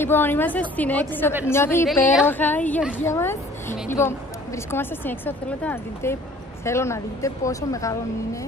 Λοιπόν, είμαστε στην έξοδο. περάσουμε Νιώθει τέλεια. υπέροχα η Γεωργία μα. Με Λοιπόν, βρισκόμαστε στην έξοδο. Θέλετε να δείτε, θέλω να δείτε πόσο μεγάλο είναι.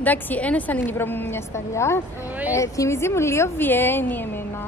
Εντάξει, είναι σαν την Κύπρο μου μια σταλιά. Όχι. Ε, θυμίζει μου λίγο Βιέννη εμένα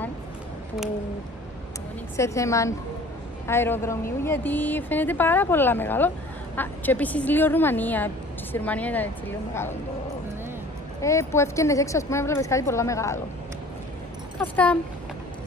που σε θέμα αεροδρομίου γιατί φαίνεται πάρα πολλά μεγάλο. Α, και επίσης λίγο Ρουμανία. Και στη Ρουμανία ήταν έτσι λίγο μεγάλο. Ε, που έφτιανες έξω, ας πούμε, έβλεπες κάτι πολύ μεγάλο. Αυτά.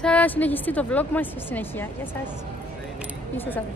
Θα συνεχιστεί το vlog μας στη συνεχεία. Γεια σας. Γεια σας. άντρες.